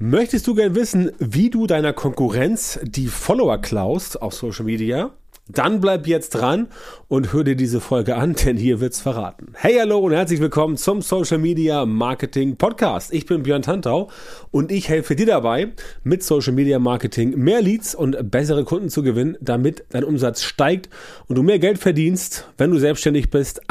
Möchtest du gern wissen, wie du deiner Konkurrenz die Follower klaust auf Social Media? Dann bleib jetzt dran und hör dir diese Folge an, denn hier wird's verraten. Hey, hallo und herzlich willkommen zum Social Media Marketing Podcast. Ich bin Björn Tantau und ich helfe dir dabei, mit Social Media Marketing mehr Leads und bessere Kunden zu gewinnen, damit dein Umsatz steigt und du mehr Geld verdienst, wenn du selbstständig bist,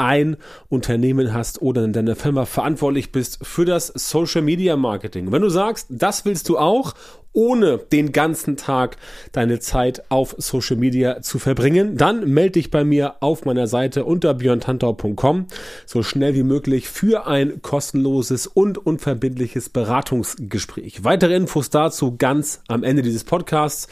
ein Unternehmen hast oder in deiner Firma verantwortlich bist für das Social Media Marketing. wenn du sagst, das willst du auch ohne den ganzen Tag deine Zeit auf Social Media zu verbringen, dann melde dich bei mir auf meiner Seite unter björntantau.com so schnell wie möglich für ein kostenloses und unverbindliches Beratungsgespräch. Weitere Infos dazu ganz am Ende dieses Podcasts.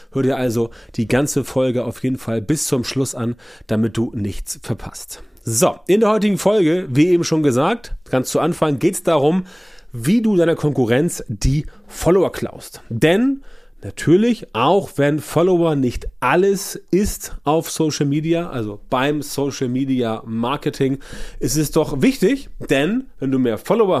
Hör dir also die ganze Folge auf jeden Fall bis zum Schluss an, damit du nichts verpasst. So, in der heutigen Folge, wie eben schon gesagt, ganz zu Anfang geht es darum, wie du deiner Konkurrenz die Follower klaust. Denn Natürlich, auch wenn Follower nicht alles ist auf Social Media, also beim Social Media Marketing, ist es doch wichtig, denn wenn du mehr Follower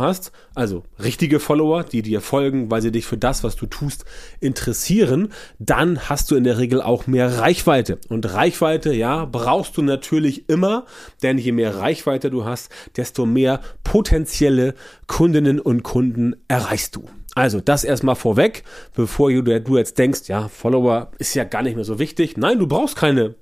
hast, also richtige Follower, die dir folgen, weil sie dich für das, was du tust, interessieren, dann hast du in der Regel auch mehr Reichweite. Und Reichweite, ja, brauchst du natürlich immer, denn je mehr Reichweite du hast, desto mehr potenzielle Kundinnen und Kunden erreichst du. Also das erstmal vorweg, bevor du jetzt denkst, ja, Follower ist ja gar nicht mehr so wichtig. Nein, du brauchst keine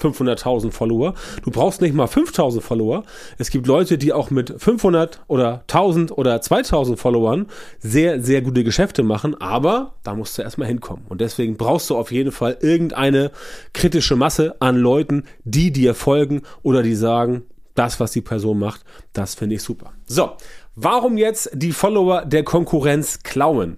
500.000 Follower. Du brauchst nicht mal 5.000 Follower. Es gibt Leute, die auch mit 500 oder 1.000 oder 2.000 Followern sehr, sehr gute Geschäfte machen. Aber da musst du erstmal hinkommen. Und deswegen brauchst du auf jeden Fall irgendeine kritische Masse an Leuten, die dir folgen oder die sagen, das, was die Person macht, das finde ich super. So, warum jetzt die Follower der Konkurrenz klauen?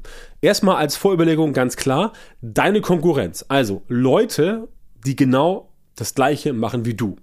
Erstmal als Vorüberlegung ganz klar, deine Konkurrenz, also Leute, die genau das gleiche machen wie du,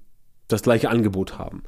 das gleiche Angebot haben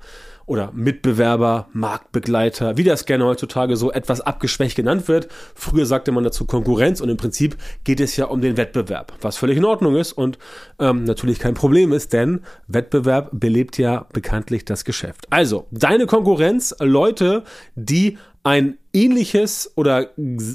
oder Mitbewerber, Marktbegleiter, wie das gerne heutzutage so etwas abgeschwächt genannt wird. Früher sagte man dazu Konkurrenz und im Prinzip geht es ja um den Wettbewerb, was völlig in Ordnung ist und ähm, natürlich kein Problem ist, denn Wettbewerb belebt ja bekanntlich das Geschäft. Also, deine Konkurrenz, Leute, die ein ähnliches oder,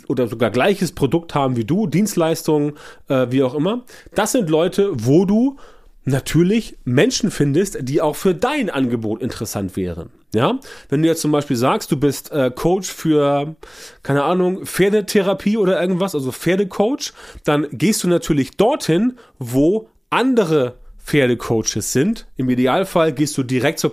oder sogar gleiches Produkt haben wie du, Dienstleistungen, äh, wie auch immer, das sind Leute, wo du natürlich Menschen findest, die auch für dein Angebot interessant wären. Ja, wenn du jetzt zum Beispiel sagst, du bist äh, Coach für, keine Ahnung, Pferdetherapie oder irgendwas, also Pferdecoach, dann gehst du natürlich dorthin, wo andere Pferdecoaches sind. Im Idealfall gehst du direkt zur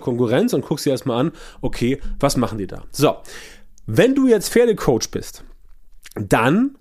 Konkurrenz und guckst dir erstmal an, okay, was machen die da? So, wenn du jetzt Pferdecoach bist, dann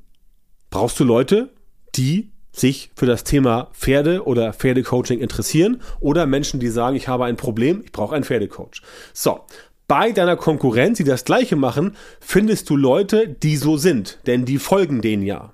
brauchst du Leute, die sich für das Thema Pferde oder Pferdecoaching interessieren oder Menschen, die sagen, ich habe ein Problem, ich brauche einen Pferdecoach. So, bei deiner Konkurrenz, die das gleiche machen, findest du Leute, die so sind, denn die folgen denen ja.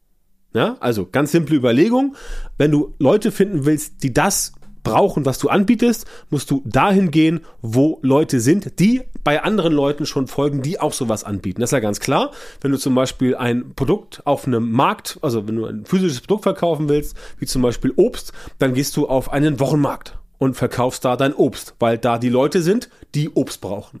Ja, also ganz simple Überlegung, wenn du Leute finden willst, die das brauchen, was du anbietest, musst du dahin gehen, wo Leute sind, die bei anderen Leuten schon folgen, die auch sowas anbieten. Das ist ja ganz klar. Wenn du zum Beispiel ein Produkt auf einem Markt, also wenn du ein physisches Produkt verkaufen willst, wie zum Beispiel Obst, dann gehst du auf einen Wochenmarkt und verkaufst da dein Obst, weil da die Leute sind, die Obst brauchen.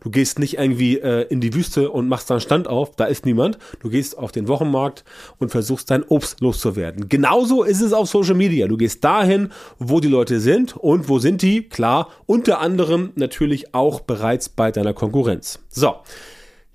Du gehst nicht irgendwie äh, in die Wüste und machst da einen Stand auf, da ist niemand. Du gehst auf den Wochenmarkt und versuchst dein Obst loszuwerden. Genauso ist es auf Social Media. Du gehst dahin, wo die Leute sind und wo sind die? Klar, unter anderem natürlich auch bereits bei deiner Konkurrenz. So.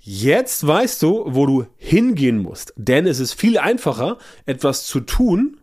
Jetzt weißt du, wo du hingehen musst, denn es ist viel einfacher, etwas zu tun,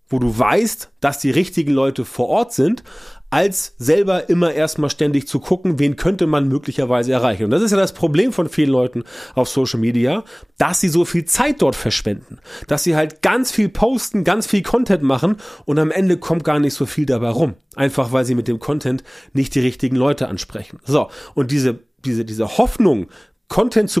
wo du weißt, dass die richtigen Leute vor Ort sind, als selber immer erstmal ständig zu gucken, wen könnte man möglicherweise erreichen. Und das ist ja das Problem von vielen Leuten auf Social Media, dass sie so viel Zeit dort verschwenden, dass sie halt ganz viel posten, ganz viel Content machen und am Ende kommt gar nicht so viel dabei rum. Einfach weil sie mit dem Content nicht die richtigen Leute ansprechen. So, und diese diese, diese Hoffnung, Content zu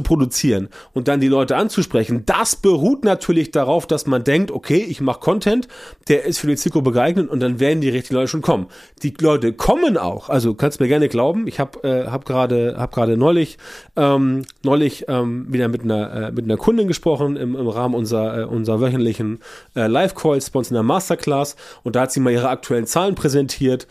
produzieren und dann die Leute anzusprechen, das beruht natürlich darauf, dass man denkt, okay, ich mache Content, der ist für die Zielgruppe geeignet und dann werden die richtigen Leute schon kommen. Die Leute kommen auch, also kannst mir gerne glauben, ich habe äh, hab gerade hab gerade neulich ähm, neulich ähm, wieder mit einer äh, mit einer Kundin gesprochen im, im Rahmen unserer äh, unserer wöchentlichen äh, Live uns in der Masterclass. Und da hat sie mal ihre aktuellen Zahlen präsentiert,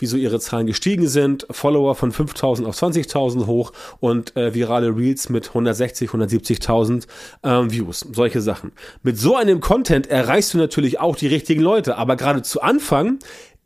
wieso ihre Zahlen gestiegen sind, Follower von 5000 auf 20.000 hoch und äh, virale Reels mit 160, 170.000 ähm, Views, solche Sachen. Mit so einem Content erreichst du natürlich auch die richtigen Leute, aber gerade zu Anfang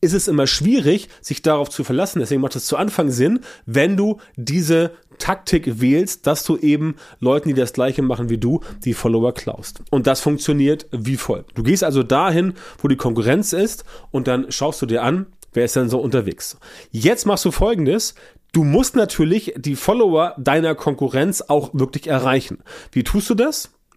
ist es immer schwierig, sich darauf zu verlassen. Deswegen macht es zu Anfang Sinn, wenn du diese Taktik wählst, dass du eben Leuten, die das gleiche machen wie du, die Follower klaust. Und das funktioniert wie folgt. Du gehst also dahin, wo die Konkurrenz ist und dann schaust du dir an, wer ist denn so unterwegs. Jetzt machst du folgendes. Du musst natürlich die Follower deiner Konkurrenz auch wirklich erreichen. Wie tust du das?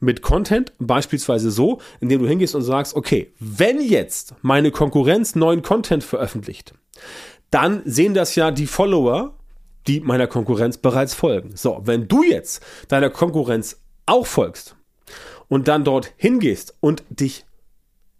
mit Content, beispielsweise so, indem du hingehst und sagst, okay, wenn jetzt meine Konkurrenz neuen Content veröffentlicht, dann sehen das ja die Follower die meiner Konkurrenz bereits folgen. So, wenn du jetzt deiner Konkurrenz auch folgst und dann dort hingehst und dich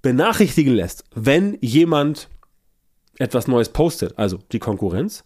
benachrichtigen lässt, wenn jemand etwas Neues postet, also die Konkurrenz,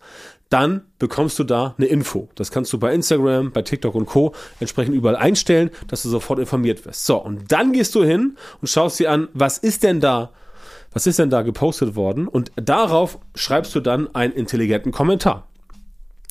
dann bekommst du da eine Info. Das kannst du bei Instagram, bei TikTok und Co. entsprechend überall einstellen, dass du sofort informiert wirst. So, und dann gehst du hin und schaust dir an, was ist denn da, was ist denn da gepostet worden? Und darauf schreibst du dann einen intelligenten Kommentar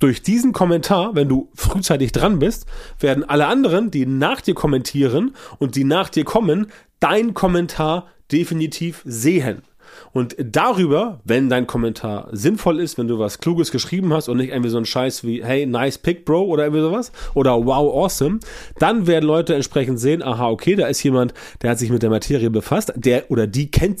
durch diesen Kommentar, wenn du frühzeitig dran bist, werden alle anderen, die nach dir kommentieren und die nach dir kommen, dein Kommentar definitiv sehen. Und darüber, wenn dein Kommentar sinnvoll ist, wenn du was Kluges geschrieben hast und nicht irgendwie so ein Scheiß wie, hey, nice pick, Bro, oder irgendwie sowas, oder wow, awesome, dann werden Leute entsprechend sehen, aha, okay, da ist jemand, der hat sich mit der Materie befasst, der oder die kennt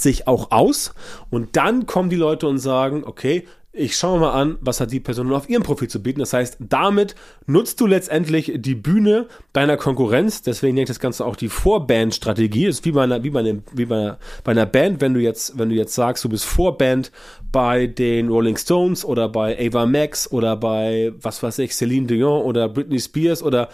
sich auch aus. Und dann kommen die Leute und sagen, okay, ich schaue mal an, was hat die Person auf ihrem Profil zu bieten. Das heißt, damit nutzt du letztendlich die Bühne deiner Konkurrenz. Deswegen nenne ich das Ganze auch die Vorband-Strategie. Ist wie bei einer, wie bei einer, wie bei einer, bei einer Band, wenn du jetzt, wenn du jetzt sagst, du bist Vorband bei den Rolling Stones oder bei Ava Max oder bei, was weiß ich, Celine Dion oder Britney Spears oder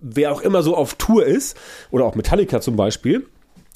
wer auch immer so auf Tour ist oder auch Metallica zum Beispiel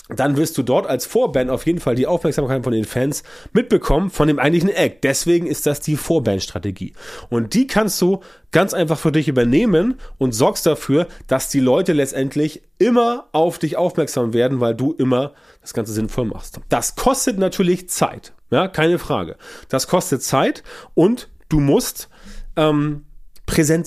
dann wirst du dort als Vorband auf jeden Fall die Aufmerksamkeit von den Fans mitbekommen von dem eigentlichen Act. Deswegen ist das die Vorband-Strategie. Und die kannst du ganz einfach für dich übernehmen und sorgst dafür, dass die Leute letztendlich immer auf dich aufmerksam werden, weil du immer das Ganze sinnvoll machst. Das kostet natürlich Zeit. Ja, keine Frage. Das kostet Zeit und du musst, ähm, präsent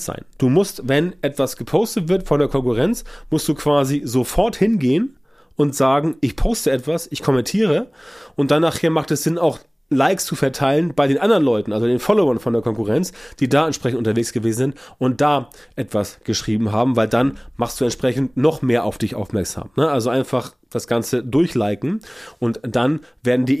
sein. Du musst, wenn etwas gepostet wird von der Konkurrenz, musst du quasi sofort hingehen und sagen, ich poste etwas, ich kommentiere und dann nachher macht es Sinn, auch Likes zu verteilen bei den anderen Leuten, also den Followern von der Konkurrenz, die da entsprechend unterwegs gewesen sind und da etwas geschrieben haben, weil dann machst du entsprechend noch mehr auf dich aufmerksam. Ne? Also einfach das Ganze durchliken und dann werden die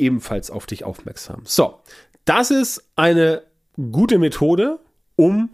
ebenfalls auf dich aufmerksam. So, das ist eine gute Methode, um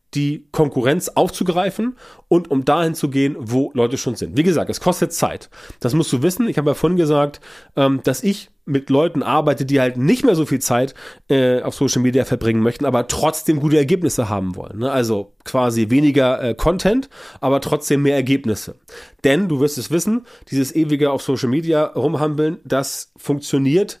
die Konkurrenz aufzugreifen und um dahin zu gehen, wo Leute schon sind. Wie gesagt, es kostet Zeit. Das musst du wissen. Ich habe ja vorhin gesagt, ähm, dass ich mit Leuten arbeite, die halt nicht mehr so viel Zeit äh, auf Social Media verbringen möchten, aber trotzdem gute Ergebnisse haben wollen. Ne? Also quasi weniger äh, Content, aber trotzdem mehr Ergebnisse. Denn du wirst es wissen, dieses ewige auf Social Media rumhampeln, das funktioniert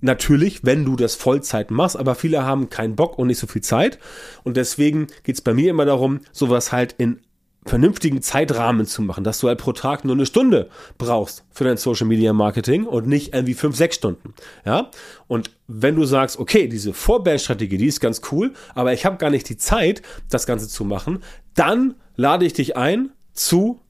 Natürlich, wenn du das Vollzeit machst, aber viele haben keinen Bock und nicht so viel Zeit. Und deswegen geht es bei mir immer darum, sowas halt in vernünftigen Zeitrahmen zu machen, dass du halt pro Tag nur eine Stunde brauchst für dein Social Media Marketing und nicht irgendwie fünf, sechs Stunden. Ja? Und wenn du sagst, okay, diese Vorbandstrategie, die ist ganz cool, aber ich habe gar nicht die Zeit, das Ganze zu machen, dann lade ich dich ein, zu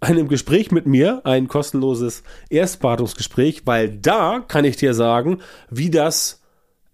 einem Gespräch mit mir, ein kostenloses Erstberatungsgespräch, weil da kann ich dir sagen, wie das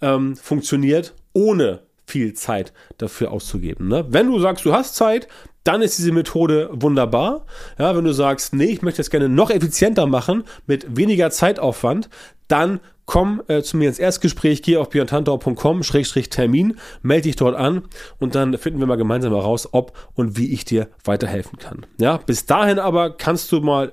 ähm, funktioniert, ohne viel Zeit dafür auszugeben. Ne? Wenn du sagst, du hast Zeit, dann ist diese Methode wunderbar. Ja, wenn du sagst, nee, ich möchte es gerne noch effizienter machen, mit weniger Zeitaufwand, dann komm äh, zu mir ins Erstgespräch, geh auf björntantau.com-termin, melde dich dort an und dann finden wir mal gemeinsam heraus, ob und wie ich dir weiterhelfen kann. Ja, bis dahin aber kannst du mal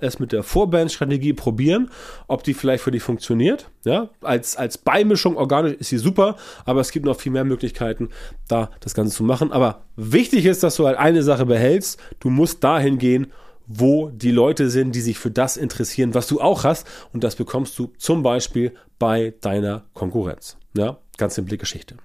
erst mit der Vorbandstrategie probieren, ob die vielleicht für dich funktioniert. Ja, als, als Beimischung organisch ist sie super, aber es gibt noch viel mehr Möglichkeiten, da das Ganze zu machen. Aber wichtig ist, dass du halt eine Sache behältst. Du musst dahin gehen, wo die Leute sind, die sich für das interessieren, was du auch hast. Und das bekommst du zum Beispiel bei deiner Konkurrenz. Ja, ganz simple Geschichte.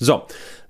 So,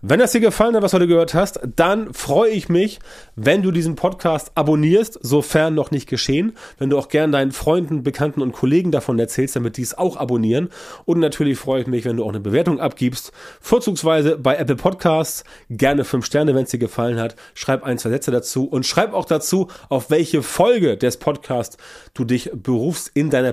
wenn das dir gefallen hat, was du heute gehört hast, dann freue ich mich, wenn du diesen Podcast abonnierst, sofern noch nicht geschehen. Wenn du auch gern deinen Freunden, Bekannten und Kollegen davon erzählst, damit die es auch abonnieren. Und natürlich freue ich mich, wenn du auch eine Bewertung abgibst. Vorzugsweise bei Apple Podcasts. Gerne fünf Sterne, wenn es dir gefallen hat. Schreib ein, zwei Sätze dazu und schreib auch dazu, auf welche Folge des Podcasts du dich berufst in deiner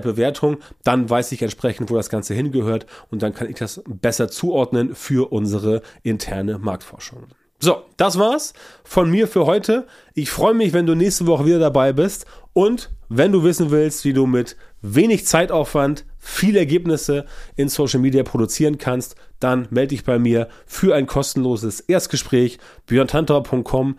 Bewertung. Dann weiß ich entsprechend, wo das Ganze hingehört und dann kann ich das besser zuordnen für unsere interne interne Marktforschung. So, das war's von mir für heute. Ich freue mich, wenn du nächste Woche wieder dabei bist und wenn du wissen willst, wie du mit wenig Zeitaufwand viele Ergebnisse in Social Media produzieren kannst, dann melde dich bei mir für ein kostenloses Erstgespräch. björntantauer.com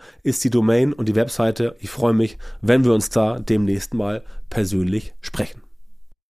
ist die Domain und die Webseite. Ich freue mich, wenn wir uns da demnächst mal persönlich sprechen.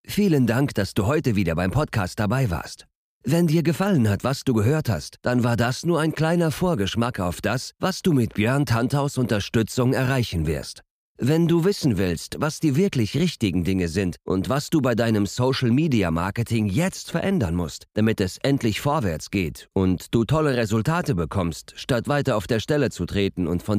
Vielen Dank, dass du heute wieder beim Podcast dabei warst. Wenn dir gefallen hat, was du gehört hast, dann war das nur ein kleiner Vorgeschmack auf das, was du mit Björn Tanthaus Unterstützung erreichen wirst. Wenn du wissen willst, was die wirklich richtigen Dinge sind und was du bei deinem Social Media Marketing jetzt verändern musst, damit es endlich vorwärts geht und du tolle Resultate bekommst, statt weiter auf der Stelle zu treten und von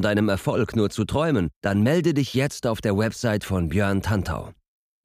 deinem Erfolg nur zu träumen, dann melde dich jetzt auf der Website von Björn Tantau.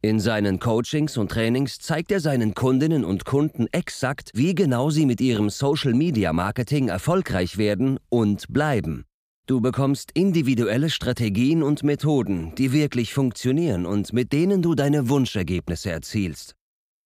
In seinen Coachings und Trainings zeigt er seinen Kundinnen und Kunden exakt, wie genau sie mit ihrem Social-Media-Marketing erfolgreich werden und bleiben. Du bekommst individuelle Strategien und Methoden, die wirklich funktionieren und mit denen du deine Wunschergebnisse erzielst.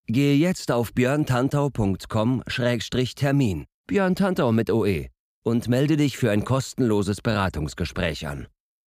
Gehe jetzt auf björntantau.com-termin, Björn Tantau mit OE, und melde dich für ein kostenloses Beratungsgespräch an.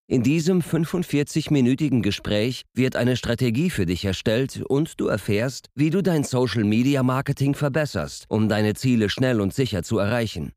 In diesem 45-minütigen Gespräch wird eine Strategie für dich erstellt und du erfährst, wie du dein Social-Media-Marketing verbesserst, um deine Ziele schnell und sicher zu erreichen.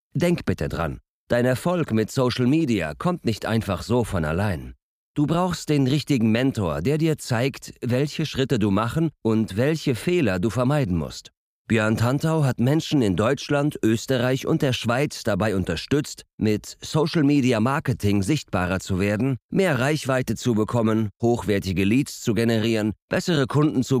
Denk bitte dran, dein Erfolg mit Social Media kommt nicht einfach so von allein. Du brauchst den richtigen Mentor, der dir zeigt, welche Schritte du machen und welche Fehler du vermeiden musst. Björn Tantau hat Menschen in Deutschland, Österreich und der Schweiz dabei unterstützt, mit Social Media Marketing sichtbarer zu werden, mehr Reichweite zu bekommen, hochwertige Leads zu generieren, bessere Kunden zu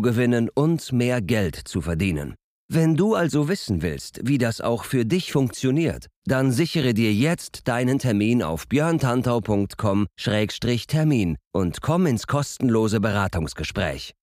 gewinnen und mehr Geld zu verdienen. Wenn du also wissen willst, wie das auch für dich funktioniert, dann sichere dir jetzt deinen Termin auf björntantau.com-termin und komm ins kostenlose Beratungsgespräch.